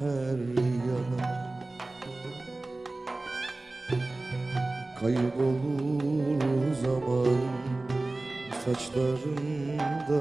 her yana Kaybolur zaman saçlarında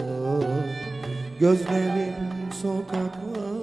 Gözlerim sokaklarda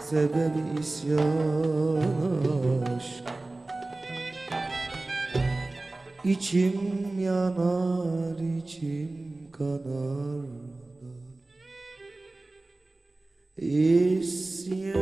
Sebebi isyan aşk. İçim yanar, içim kanar e se.